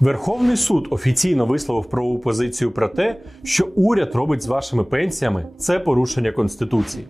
Верховний суд офіційно висловив правову позицію про те, що уряд робить з вашими пенсіями це порушення конституції.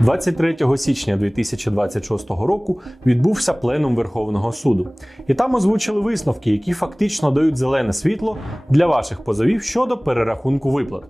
23 січня 2026 року відбувся пленум Верховного суду, і там озвучили висновки, які фактично дають зелене світло для ваших позовів щодо перерахунку виплат.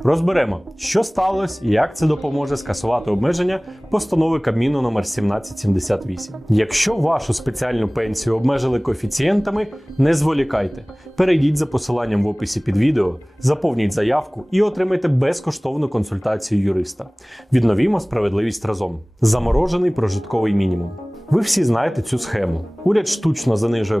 Розберемо, що сталося і як це допоможе скасувати обмеження постанови Кабміну номер 1778. Якщо вашу спеціальну пенсію обмежили коефіцієнтами, не зволікайте. Перейдіть за посиланням в описі під відео, заповніть заявку і отримайте безкоштовну консультацію юриста. Відновімо справедливість разом. Заморожений прожитковий мінімум. Ви всі знаєте цю схему. Уряд штучно занижує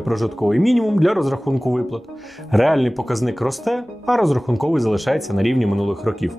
прожитковий мінімум для розрахунку виплат. Реальний показник росте, а розрахунковий залишається на рівні минулих років.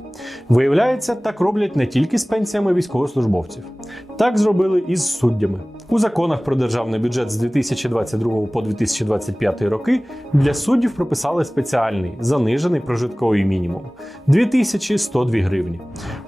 Виявляється, так роблять не тільки з пенсіями військовослужбовців, так зробили і з суддями. У законах про державний бюджет з 2022 по 2025 роки для суддів прописали спеціальний занижений прожитковий мінімум 2102 гривні.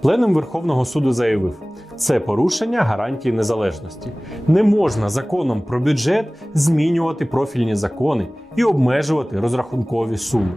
Пленум Верховного суду заявив, це порушення гарантії незалежності. Не можна законом про бюджет змінювати профільні закони і обмежувати розрахункові суми.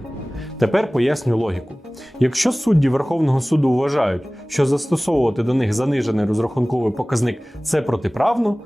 Тепер поясню логіку. Якщо судді Верховного суду вважають, що застосовувати до них занижений розрахунковий показник це протиправно,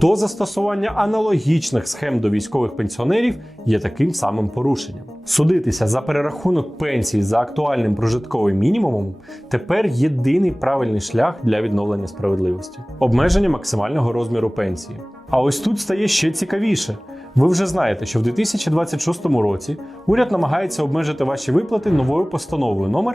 то застосування аналогічних схем до військових пенсіонерів є таким самим порушенням. Судитися за перерахунок пенсії за актуальним прожитковим мінімумом тепер єдиний правильний шлях для відновлення справедливості обмеження максимального розміру пенсії. А ось тут стає ще цікавіше. Ви вже знаєте, що в 2026 році уряд намагається обмежити ваші виплати новою постановою номер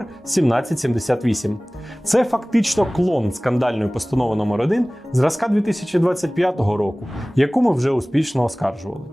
1778. Це фактично клон скандальної постанови номер 1 зразка 2025 року, яку ми вже успішно оскаржували.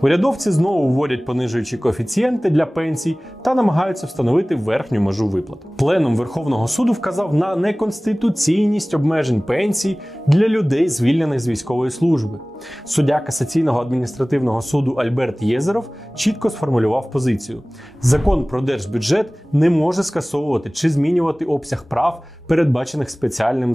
Урядовці знову вводять понижуючі коефіцієнти для пенсій та намагаються встановити верхню межу виплат. Пленум Верховного суду вказав на неконституційність обмежень пенсій для людей, звільнених з військової служби. Суддя касаційного адміністративного суду Альберт Єзеров чітко сформулював позицію: закон про держбюджет не може скасовувати чи змінювати обсяг прав, передбачених спеціальним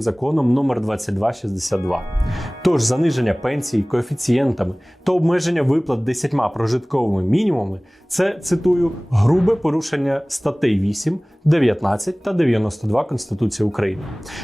законом номер 2262. Тож заниження пенсій коефіцієнтами та обмеження виплат десятьма прожитковими мінімумами це цитую грубе порушення статей 8, 19 та 92 Конституції України.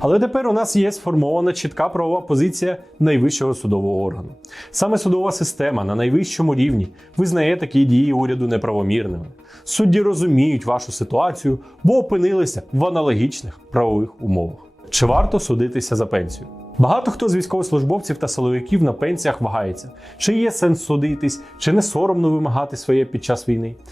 Але тепер у нас є сформована чітка правова позиція найвищого судового органу. Саме судова система на найвищому рівні визнає такі дії уряду неправомірними. Судді розуміють вашу ситуацію, бо опинилися в аналогічних правових умовах. Чи варто судитися за пенсію? Багато хто з військовослужбовців та силовиків на пенсіях вагається, чи є сенс судитись, чи не соромно вимагати своє під час війни.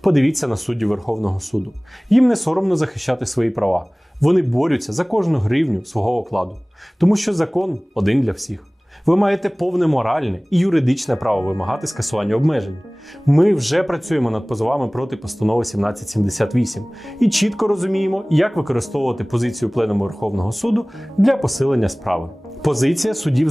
Подивіться на суддів Верховного суду. Їм не соромно захищати свої права. Вони борються за кожну гривню свого окладу, тому що закон один для всіх. Ви маєте повне моральне і юридичне право вимагати скасування обмежень. Ми вже працюємо над позовами проти постанови 1778 і чітко розуміємо, як використовувати позицію Пленуму Верховного суду для посилення справи. Позиція судів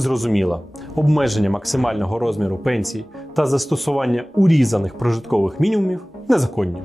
зрозуміла: обмеження максимального розміру пенсій та застосування урізаних прожиткових мінімумів незаконні.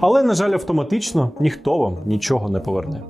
Але, на жаль, автоматично ніхто вам нічого не поверне.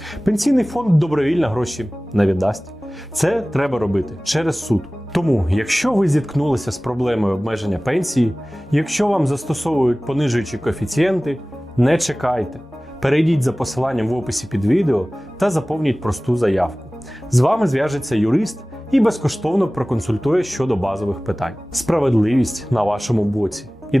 Пенсійний фонд добровільно гроші не віддасть. Це треба робити через суд. Тому, якщо ви зіткнулися з проблемою обмеження пенсії, якщо вам застосовують понижуючі коефіцієнти, не чекайте. Перейдіть за посиланням в описі під відео та заповніть просту заявку. З вами зв'яжеться юрист і безкоштовно проконсультує щодо базових питань. Справедливість на вашому боці. І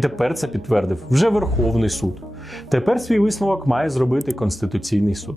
тепер це підтвердив вже Верховний суд. Тепер свій висновок має зробити Конституційний суд.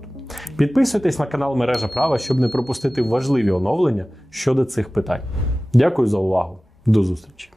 Підписуйтесь на канал Мережа Права, щоб не пропустити важливі оновлення щодо цих питань. Дякую за увагу. До зустрічі!